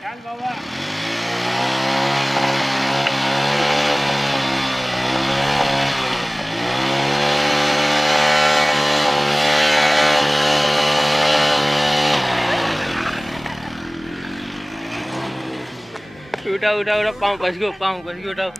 Gel baba. Udah, udah, udah, pang, pas gue, pang, pas gue, udah.